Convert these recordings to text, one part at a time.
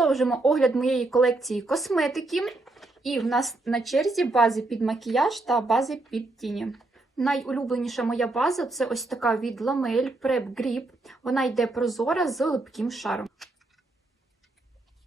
Продовжимо огляд моєї колекції косметики. І в нас на черзі бази під макіяж та бази під тіні. Найулюбленіша моя база це ось така від Lamel Prep Grip. Вона йде прозора з липким шаром.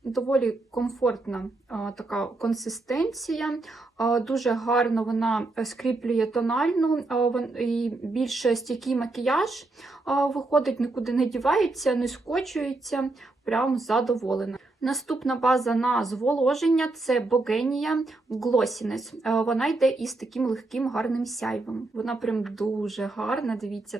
Доволі комфортна а, така консистенція, а, дуже гарно вона скріплює тональну, а, вон- і більш стійкий макіяж а, виходить, нікуди не дівається, не скочується, прям задоволена. Наступна база на зволоження це Bogenia Glossiness. Е, Вона йде із таким легким гарним сяйвом. Вона прям дуже гарна, дивіться,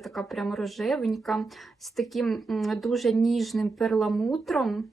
така прям рожевенька, з таким дуже ніжним перламутром.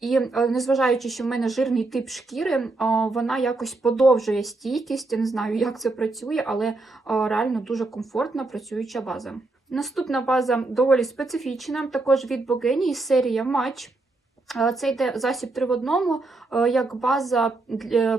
І е, незважаючи, що в мене жирний тип шкіри, е, вона якось подовжує стійкість. Я не знаю, як це працює, але реально дуже комфортна працююча база. Наступна база доволі специфічна, також від Bogeni, серія Match. Е, Це йде засіб 3 в одному, е, як база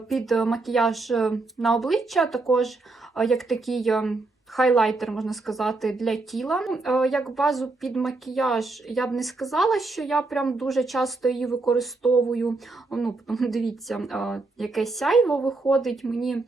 під макіяж е, на обличчя, також е, як такий е, хайлайтер, можна сказати, для тіла. Е, Як базу під макіяж я б не сказала, що я прям дуже часто її використовую. Ну, дивіться, е, яке сяйво виходить. Мені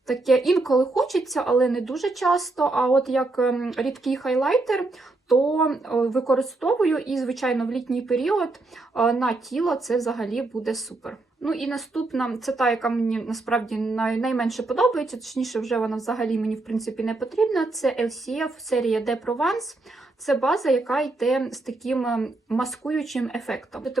таке інколи хочеться, але не дуже часто. А от як ем, рідкий хайлайтер, то е, використовую і, звичайно, в літній період е, на тіло це взагалі буде супер. Ну і наступна це та, яка мені насправді найменше подобається, точніше, вже вона взагалі мені в принципі не потрібна. Це LCF серія De Provence. Це база, яка йде з таким е, маскуючим ефектом. Будете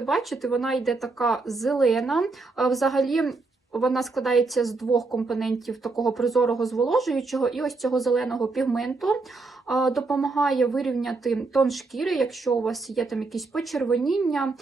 бачити, вона йде така зелена. Е, Взагалі. Вона складається з двох компонентів такого прозорого зволожуючого і ось цього зеленого пігменту. Допомагає вирівняти тон шкіри, якщо у вас є там якісь почервоніння,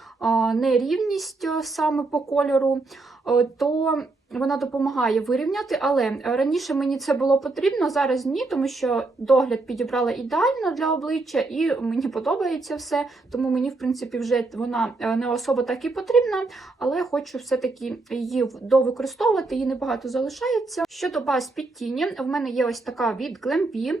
нерівність е, саме по кольору, е, то вона допомагає вирівняти. Але раніше мені це було потрібно, зараз ні, тому що догляд підібрала ідеально для обличчя, і мені подобається все. Тому мені, в принципі, вже вона е, не особо так і потрібна, але хочу все-таки її довикористовувати, її небагато залишається. Щодо баз під тіні, в мене є ось така від. Е,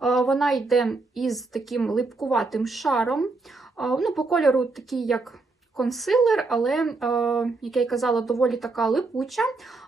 Вона йде із таким липкуватим шаром. Е, Ну, по кольору такий, як консилер, але, е, як я й казала, доволі така липуча.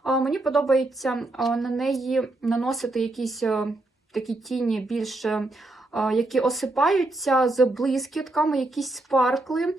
Е, Мені подобається е, на неї наносити якісь такі тіні більш. Які осипаються з блискітками, якісь спаркли.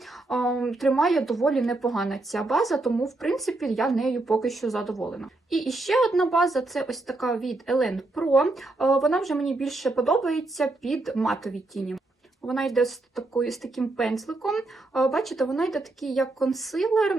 Тримає доволі непогана ця база, тому, в принципі, я нею поки що задоволена. І іще одна база це ось така від Elen Pro. Вона вже мені більше подобається під матові тіні. Вона йде з такою з таким пензликом. Е, Бачите, вона йде такий як консилер,